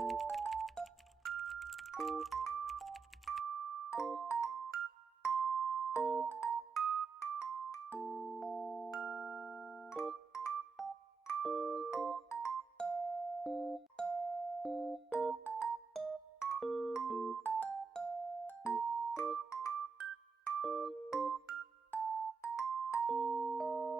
Thank you.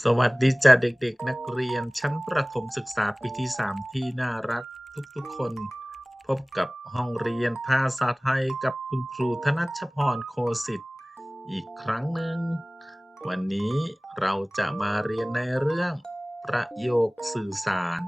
สวัสดีจ้ะเด็กๆ นักเรียนชั้นประถมศึกษาปีที่ 3 ที่น่ารักทุกๆคน พบกับห้องเรียนภาษาไทยกับคุณครูธนัชพรโคสิทธิ์อีกครั้งหนึ่ง วันนี้เราจะมาเรียนในเรื่องประโยคสื่อสาร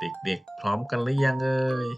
เด็กๆ พร้อมกันหรือยังเอ่ย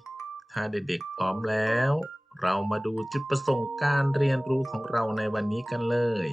ถ้าเด็กๆ พร้อมแล้ว เรามาดูจุดประสงค์การเรียนรู้ของเราในวันนี้กันเลย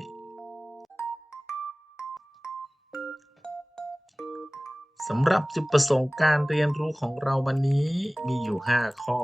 สำหรับจุดประสงค์การเรียนรู้ของเราวันนี้มีอยู่ 5 ข้อ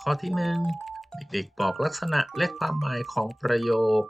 ข้อที่ 1 เด็กๆบอกลักษณะและความหมายของประโยค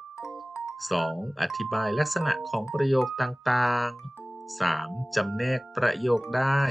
2. อธิบายลักษณะของประโยคต่างๆ 3. จำแนกประโยคได้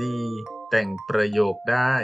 4. แต่งประโยคได้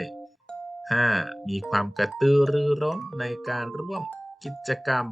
5. มีความกระตือรือร้นในการร่วมกิจกรรม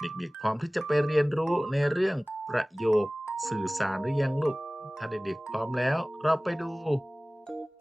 เด็กๆพร้อมที่จะไปเรียนรู้ในเรื่องประโยคสื่อสารหรือยังลูก ถ้าเด็กๆพร้อมแล้ว เราไปดู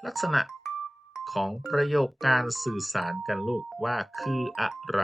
ลักษณะของประโยคการสื่อสารกันลูกว่าคืออะไร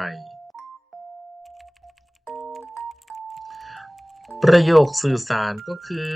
ประโยคสื่อสารก็คือ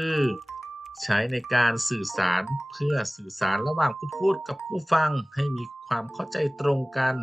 ใช้ในการสื่อสารเพื่อสื่อสารระหว่างผู้พูดกับผู้ฟังให้มีความเข้าใจตรงกัน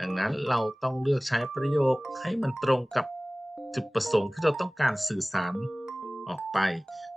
ดังนั้นเราต้องเลือกใช้ประโยคให้มันตรงกับจุดประสงค์ที่เราต้องการสื่อสาร ออกไป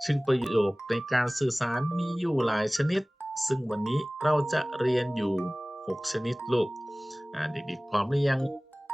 ซึ่งประโยคในการสื่อสารมีอยู่หลายชนิด ซึ่งวันนี้เราจะเรียนอยู่ 6 ชนิดลูกอ่าเด็กๆพร้อมหรือยัง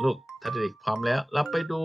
ลูก ถ้าเด็กพร้อมแล้ว เราไปดู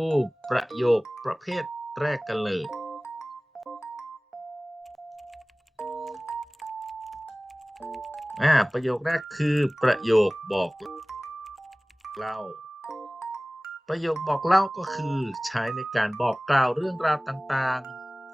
ประโยคประเภทแรกกันเลย อ่า ประโยคแรกคือประโยคบอกเล่า ประโยคบอกเล่าก็คือใช้ในการบอกกล่าวเรื่องราวต่าง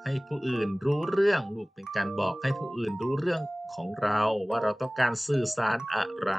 ให้ผู้อื่นรู้เรื่องลูกเป็นการบอกให้ผู้อื่นรู้เรื่องของเราว่าเราต้องการสื่อสารอะไร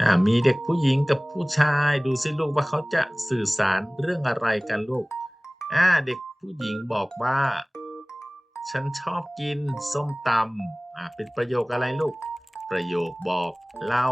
อ่ามีเด็กผู้หญิงกับผู้ชายดูสิลูกว่าเขาจะสื่อสารเรื่องอะไรกันลูกอ่าเด็กผู้หญิงบอกว่า ฉันชอบกินส้มตำอ่าเป็นประโยคอะไรลูก ประโยคบอกเล่า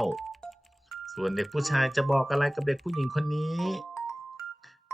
ส่วนเด็กผู้ชายจะบอกอะไรกับเด็กผู้หญิงคนนี้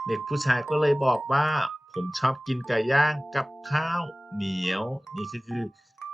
เด็กผู้ชายก็เลยบอกว่า ผมชอบกินไก่ย่างกับข้าวเหนียว นี่คือคือ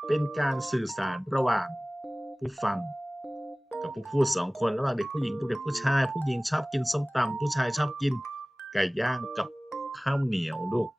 เป็นการสื่อสารระหว่างผู้ฟัง กับผู้พูดสองคนระหว่างเด็กผู้หญิงกับเด็กผู้ชาย ผู้หญิงชอบกินส้มตำผู้ชายชอบกินไก่ย่างกับข้าวเหนียวลูก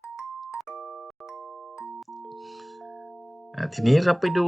ทีนี้เราไปดู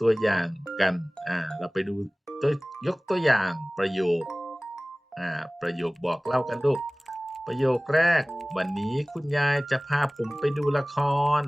ตัวอย่างกัน อ่า เราไปดูตัวยกตัวอย่างประโยค อ่า ประโยคบอกเล่ากันลูก ประโยคแรก วันนี้คุณยายจะพาผมไปดูละคร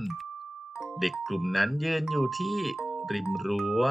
เด็กกลุ่มนั้นยืนอยู่ที่ริมรั้ว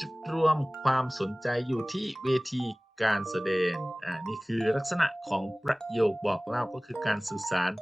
จุดรวมความสนใจอยู่ที่เวทีการแสดง อ่า นี่คือลักษณะของประโยคบอกเล่าก็คือการสื่อสาร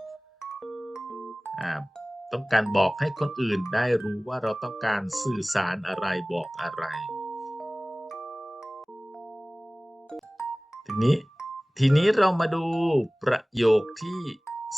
อ่า ต้องการบอกให้คนอื่นได้รู้ว่าเราต้องการสื่อสารอะไรบอกอะไร ทีนี้ ทีนี้เรามาดูประโยคที่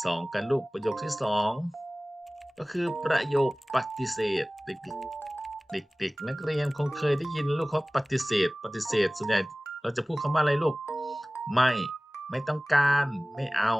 สองกันลูกประโยคที่สองก็คือประโยคปฏิเสธเด็กๆเด็กๆนักเรียนคงเคยได้ยินลูกเขาปฏิเสธ ปฏิเสธส่วนใหญ่เราจะพูดคำว่าอะไรลูก ไม่ไม่ต้องการไม่เอา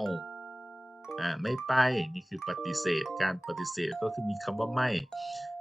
อ่าไม่ไปนี่คือปฏิเสธ การปฏิเสธก็คือมีคำว่าไม่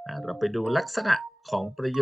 อ่าเราไปดูลักษณะของประโย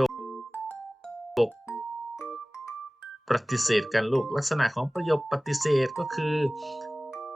ปฏิเสธกันลูกลักษณะของประโยคปฏิเสธก็คือ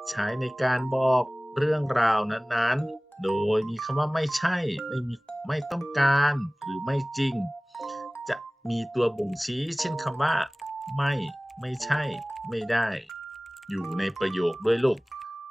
ใช้ในการบอกเรื่องราวนั้นๆ โดยมีคำว่าไม่ใช่ไม่มีไม่ต้องการหรือไม่จริง จะมีตัวบ่งชี้ เช่นคำว่า ไม่ ไม่ใช่ ไม่ได้ อยู่ในประโยคด้วยลูก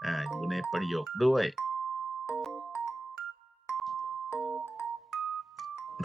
อ่าอยู่ในประโยคด้วย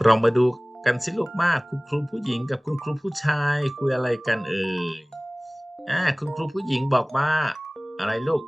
เรามาดู กันสิลูกมาก คุณครูผู้หญิงกับคุณครูผู้ชายคุยอะไรกันเอ่ยอ่าคุณครูผู้หญิงบอกว่า อะไรลูก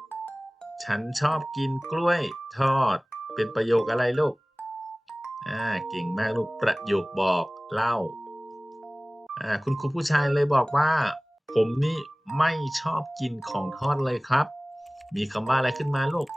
ฉันชอบกินกล้วยทอด เป็นประโยคอะไรลูกอ่าเก่งมากลูกประโยคบอกเล่าอ่าคุณครูผู้ชายเลยบอกว่า ผมนี่ไม่ชอบกินของทอดเลยครับ มีคำว่าอะไรขึ้นมาลูก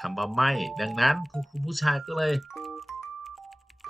คำว่าไม่ ดังนั้นคุณครูผู้ชายก็เลย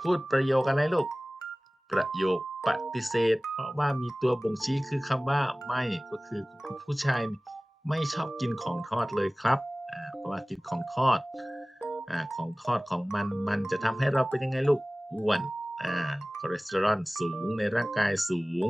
พูดประโยคอะไรลูก ประโยคปฏิเสธ เพราะว่ามีตัวบ่งชี้คือคำว่าไม่ก็คือผู้ชายไม่ชอบกินของทอดเลยครับเพราะว่ากินของทอดอของทอดของมันมันจะทำให้เราเป็นยังไงลูกอ้วนคอเลสเตอรอลสูงในร่างกายสูง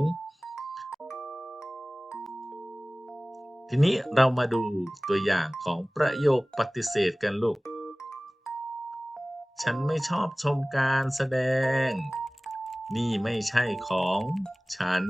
ทีนี้เรามาดูตัวอย่างของประโยคปฏิเสธกันลูก ฉันไม่ชอบชมการแสดง นี่ไม่ใช่ของฉัน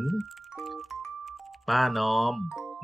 ป้านอม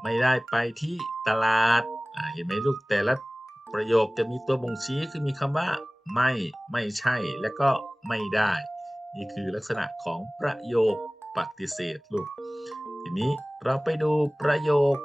ไม่ได้ไปที่ตลาด เห็นไหมลูกแต่ละประโยคจะมีตัวบ่งชี้คือมีคำว่า ไม่ ไม่ใช่ และก็ไม่ได้ นี่คือลักษณะของประโยคปฏิเสธลูก ทีนี้เราไปดูประโยค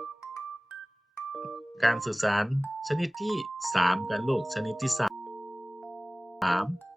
การสื่อสารชนิดที่ 3 กันลูกชนิดที่ 3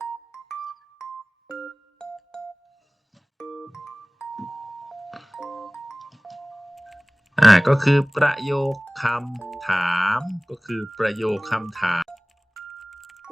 อ่าก็คือประโยคคำถาม ก็คือประโยคคำถาม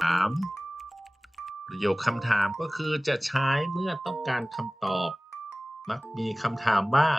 ถาม ประโยคคำถามก็คือจะใช้เมื่อต้องการคำตอบ มักมีคำถามว่า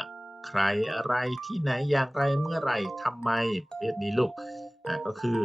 ใครอะไรที่ไหนอย่างไรเมื่อไรทำไมประเภทนี้ลูกอ่าก็คือ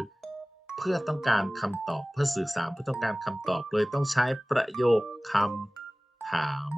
เพื่อต้องการคำตอบเพื่อสื่อสารเพื่อต้องการคำตอบเลยต้องใช้ประโยคคำถาม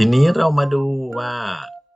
ทีนี้เรามาดูว่า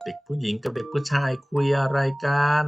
เด็กผู้หญิงกับเด็กผู้ชายคุยอะไรกัน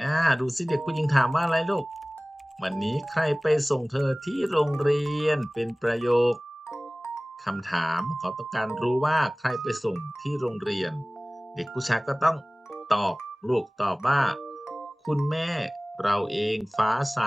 อ่า ดูสิเด็กผู้หญิงถามว่าอะไรลูก วันนี้ใครไปส่งเธอที่โรงเรียนเป็นประโยคคำถามเขาต้องการรู้ว่าใครไปส่งที่โรงเรียน เด็กผู้ชายก็ต้องตอบลูกตอบว่า คุณแม่เราเองฟ้าใส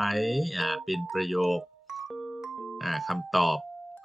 อ่า เป็นประโยค อ่าคำตอบ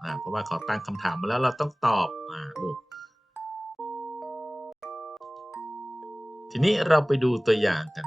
อ่าเพราะว่าเขาตั้งคำถามมาแล้วเราต้องตอบอ่าลูทีนี้เราไปดูตัวอย่างกัน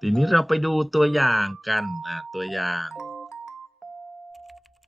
ทีนี้เราไปดูตัวอย่างกันอ่าตัวอย่าง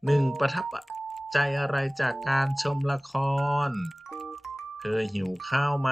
หนึ่งประทับใจอะไรจากการชมละคร เธอหิวข้าวไหม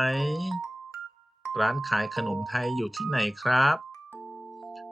ร้านขายขนมไทยอยู่ที่ไหนครับ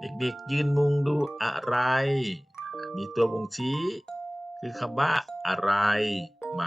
เด็กๆยืนมุงดูอะไร มีตัวบ่งชี้ คือคำว่าอะไร ไหม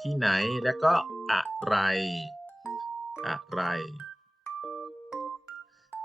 ที่ไหน แล้วก็อะไร อะไร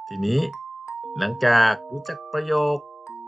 ทีนี้หลังจากรู้จักประโยค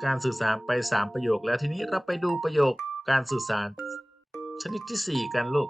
การสื่อสารไป 3 ประโยค แล้วทีนี้เราไปดูประโยคการสื่อสารชนิดที่ 4 กันลูก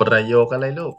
ประโยคอะไรลูก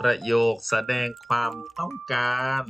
ประโยคแสดงความต้องการ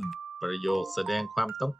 ประโยคแสดงความต้อง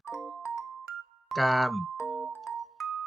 การ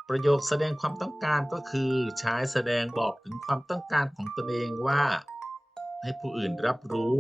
ประโยคแสดงความต้องการก็คือใช้แสดงบอกถึงความต้องการของตนเองว่า ให้ผู้อื่นรับรู้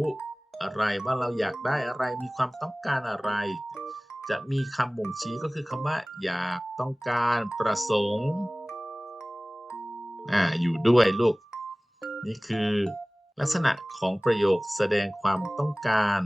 อะไรว่าเราอยากได้อะไรมีความต้องการอะไร จะมีคำบ่งชี้ก็คือคำว่า อยากต้องการประสงค์อ่าอยู่ด้วยลูก นี่คือลักษณะของประโยคแสดงความต้องการ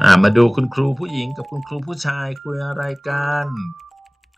อ่ามาดูคุณครูผู้หญิงกับคุณครูผู้ชายคุยอะไรกัน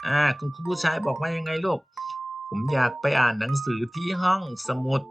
อ่าคุณครูผู้ชายบอกว่ายังไงลูก ผมอยากไปอ่านหนังสือที่ห้องสมุด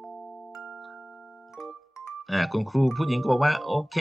อ่าคุณครูผู้หญิงก็บอกว่าโอเค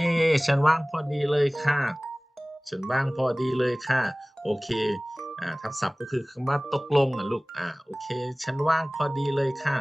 ฉันว่างพอดีเลยค่ะ ฉันว่างพอดีเลยค่ะ โอเคอ่าทับศัพท์ก็คือคำว่าตกลงนะลูกอ่าโอเค ฉันว่างพอดีเลยค่ะ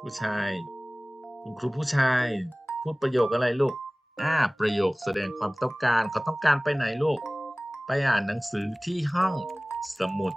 ผู้ชาย คุณครูผู้ชาย พูดประโยคอะไรลูก อ่าประโยคแสดงความต้องการเขาต้องการไปไหนลูก ไปอ่านหนังสือที่ห้องสมุด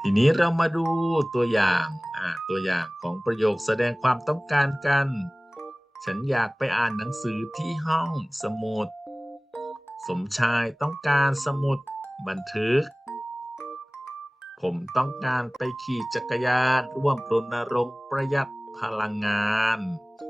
ทีนี้เรามาดูตัวอย่างอ่าตัวอย่างของประโยคแสดงความต้องการกัน ฉันอยากไปอ่านหนังสือที่ห้องสมุด สมชายต้องการสมุดบันทึก ผมต้องการไปขี่จักรยานร่วมรณรงค์ประหยัดพลังงาน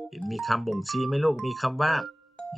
เห็นมีคำบ่งชี้ไหมลูกมีคำว่า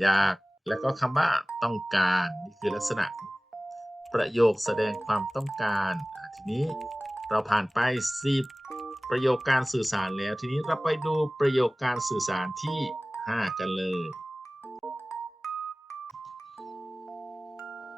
อยากแล้วก็คำว่าต้องการ นี่คือลักษณะ ประโยคแสดงความต้องการทีนี้เราผ่านไป 10 ประโยคการสื่อสารแล้ว ทีนี้เราไปดูประโยคการสื่อสารที่ 5 กันเลย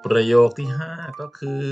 ประโยคที่ 5 ก็คือ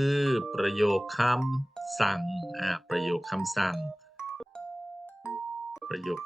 ประโยคคำสั่งอ่าประโยคคำสั่ง ประโยค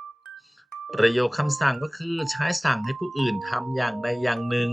ประโยคคำสั่งก็คือใช้สั่งให้ผู้อื่นทำอย่างใดอย่างหนึ่ง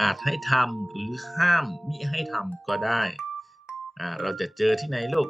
อาจให้ทำหรือห้ามมิให้ทำก็ได้อ่าเราจะเจอที่ไหนลูก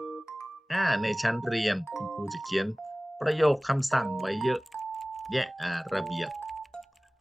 อ่าในชั้นเรียนคุณครูจะเขียนประโยคคำสั่งไว้เยอะแยะอ่าระเบียบ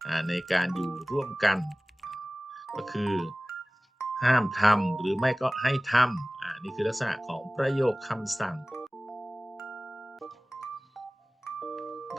อ่าในการอยู่ร่วมกัน ก็คือ ห้ามทำหรือไม่ก็ให้ทำอ่านี่คือลักษณะของประโยคคำสั่ง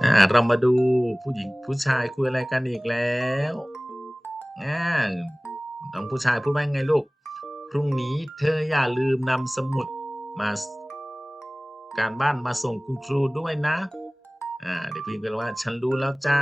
อ่าเรามาดูผู้หญิงผู้ชายคุยอะไรกันอีกแล้วอ่าน้องผู้ชายพูดว่าไงลูก พรุ่งนี้เธออย่าลืมนำสมุดมาการบ้านมาส่งคุณครูด้วยนะอ่าเด็กผู้หญิงก็เลยว่าฉันรู้แล้วจ้า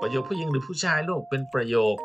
ประโยคผู้หญิงหรือผู้ชายลูกเป็นประโยค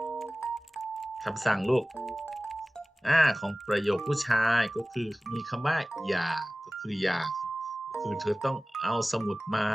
คำสั่งลูกอ่าของประโยคผู้ชายก็คือมีคำว่าอย่าก็คืออย่าคือเธอต้องเอาสมุดมา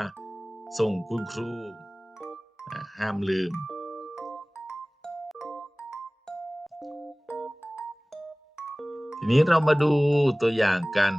ส่งคุณครูอ่าห้ามลืม ทีนี้เรามาดูตัวอย่างกัน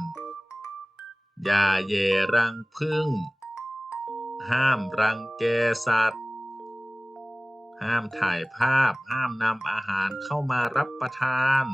อย่าแย่รังพึ่ง ห้ามรังแกสัตว์ ห้ามถ่ายภาพ ห้ามนำอาหารเข้ามารับประทาน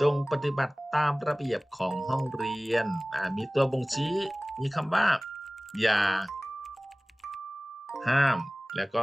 จงปฏิบัติตามระเบียบของห้องเรียน มีตัวบ่งชี้ มีคำว่า อย่า ห้าม แล้วก็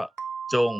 จง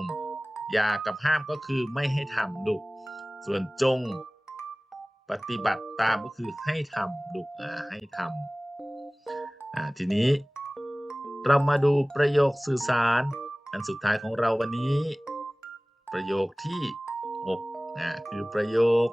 อย่ากับห้ามก็คือไม่ให้ทำลูกส่วนจง ปฏิบัติตามก็คือให้ทำลูกอ่าให้ทำทีนี้ เรามาดูประโยคสื่อสาร อันสุดท้ายของเราวันนี้ ประโยคที่6อ่าคือประโยค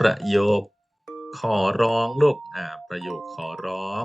ประโยค ขอร้องลูกอ่าประโยคขอร้อง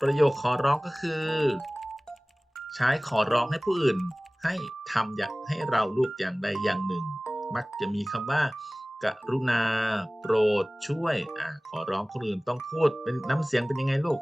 ประโยคขอร้องก็คือ ใช้ขอร้องให้ผู้อื่นให้ทำอย่างให้เราลูกอย่างใดอย่างหนึ่ง มักจะมีคำว่า กรุณา โปรดช่วยอ่าขอร้องคนอื่นต้องพูดเป็นน้ำเสียงเป็นยังไงลูก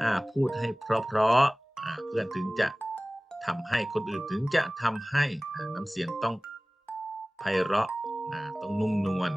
อ่าพูดให้เพราะๆอ่าเพื่อนถึงจะทำให้คนอื่นถึงจะทำให้น้ำเสียงต้องไพเราะอ่าต้องนุ่มนวล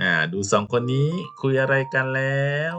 อ่าดูสองคนนี้คุยอะไรกันแล้ว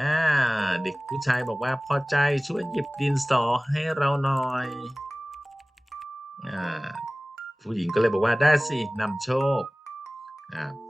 อ่าเด็กผู้ชายบอกว่าพอใจช่วยหยิบดินสอให้เราหน่อย ผู้หญิงก็เลยบอกว่าได้สินำโชค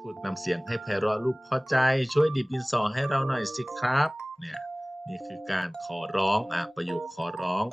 พูดนำเสียงให้ไพเราะลูกพอใจช่วยดิบดินสอให้เราหน่อยสิครับเนี่ยนี่คือการขอร้องอ่าประโยคขอร้อง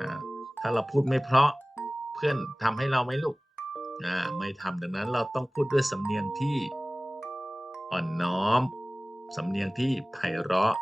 อ่าถ้าเราพูดไม่เพราะเพื่อนทำให้เราไหมลูกอ่าไม่ทำดังนั้นเราต้องพูดด้วยสำเนียงที่อ่อนน้อม สำเนียงที่ไพเราะ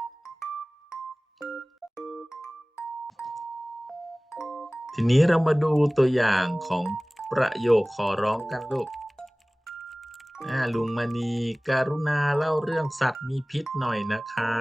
ทีนี้เรามาดูตัวอย่างของ ประโยคขอร้องกันลูกลุงมณีการุณาเล่าเรื่องสัตว์มีพิษหน่อยนะคะ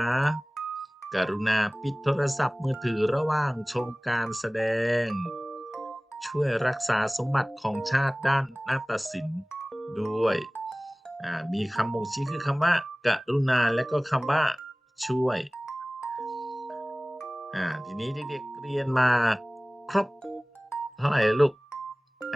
การุณาปิดโทรศัพท์มือถือระหว่างชมการแสดง ช่วยรักษาสมบัติของชาติด้านนาฏศิลป์ด้วย มีคำบ่งชี้คือคำว่า กรุณาและก็คำว่า ช่วย ทีนี้เด็กๆเรียนมาครบเท่าไหร่ลูก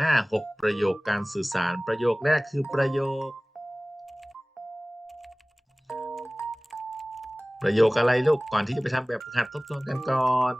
อ่าหกประโยคการสื่อสารประโยคแรกคือประโยค ประโยคอะไรลูกก่อนที่จะไปทำแบบฝึกหัดทบทวนกันก่อน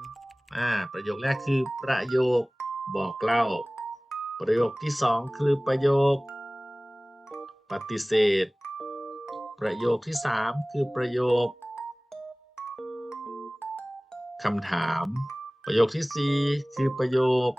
อ่าประโยคแรกคือประโยคบอกเล่า ประโยคที่สองคือประโยค ปฏิเสธ ประโยคที่สามคือประโยคคำถาม ประโยคที่สี่คือประโยค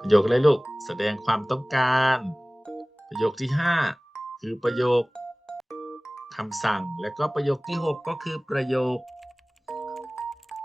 ประโยคอะไรลูก แสดงความต้องการ ประโยคที่ห้าคือประโยคคำสั่ง และก็ประโยคที่หกก็คือประโยค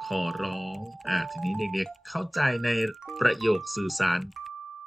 ขอร้อง อ่าทีนี้เด็กๆเข้าใจในประโยคสื่อสาร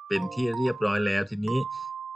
เป็นที่เรียบร้อยแล้วทีนี้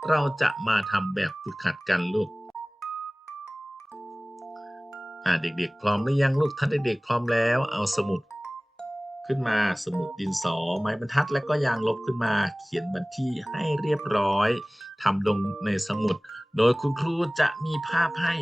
เราจะมาทำแบบฝึกหัดกันลูก อ่าเด็กๆ พร้อมหรือยังลูก ถ้าเด็กๆพร้อมแล้ว เอาสมุด ขึ้นมาสมุดดินสอ ไม้บรรทัด และก็ยางลบขึ้นมา เขียนบันที่ให้เรียบร้อยทำลงในสมุด โดยคุณครูจะมีภาพให้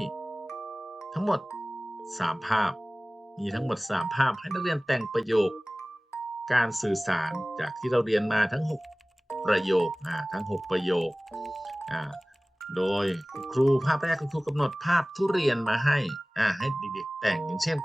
ทั้งหมด 3 ภาพ มีทั้งหมด 3 ภาพให้นักเรียนแต่งประโยค การสื่อสารจากที่เราเรียนมาทั้ง 6 ประโยคทั้ง 6 ประโยค โดยครูภาพแรกคุณครูกำหนดภาพทุเรียนมาให้ให้เด็กๆแต่งอย่างเช่น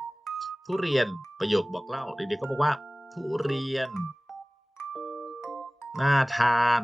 ทุเรียนประโยคบอกเล่าเด็กๆก็บอกว่า ทุเรียน น่าทาน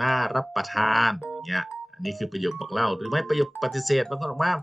น่ารับประทานอย่างเงี้ยอันนี้คือประโยคบอกเล่า หรือไม่ประโยคปฏิเสธบางคนบอกว่า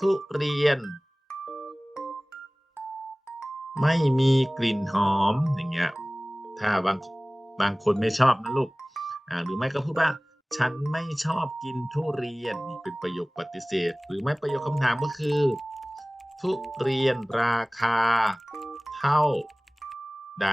ทุเรียน ไม่มีกลิ่นหอมอย่างเงี้ยถ้าบางบางคนไม่ชอบนะลูกอ่าหรือไม่ก็พูดว่าฉันไม่ชอบกินทุเรียนนี่เป็นประโยคปฏิเสธ หรือไม่ประโยคคำถามก็คือ ทุเรียนราคาเท่าใด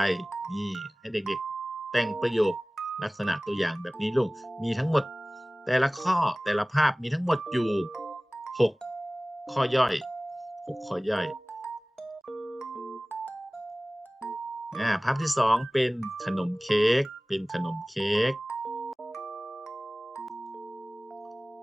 นี่ให้เด็กๆ แต่งประโยคลักษณะตัวอย่างแบบนี้ลูก มีทั้งหมดแต่ละข้อแต่ละภาพมีทั้งหมดอยู่ 6 ข้อย่อย 6 ข้อย่อยอ่าภาพที่ 2 เป็นขนมเค้กเป็นขนมเค้ก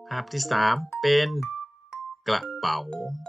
ภาพที่ 3 เป็น กระเป๋า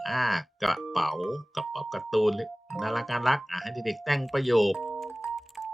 อ่ากระเป๋ากระเป๋าการ์ตูนน่ารักน่ารักอ่าให้เด็กๆแต่งประโยค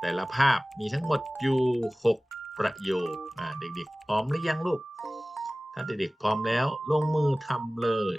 แต่ละภาพมีทั้งหมดอยู่6ประโยคอ่าเด็กๆ พร้อมหรือยังลูก ถ้าเด็กๆพร้อมแล้วลงมือทำเลย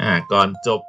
อ่าก่อนจบ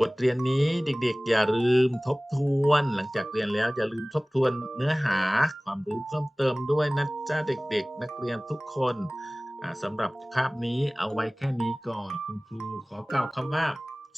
บทเรียนนี้เด็กๆ อย่าลืมทบทวน หลังจากเรียนแล้วอย่าลืมทบทวนเนื้อหาความรู้เพิ่มเติมด้วยนะจ้าเด็กๆ นักเรียนทุกคนสำหรับคาบนี้เอาไว้แค่นี้ก่อนคุณครูขอกล่าวคำว่า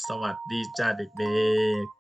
สวัสดีจ้าเด็กๆ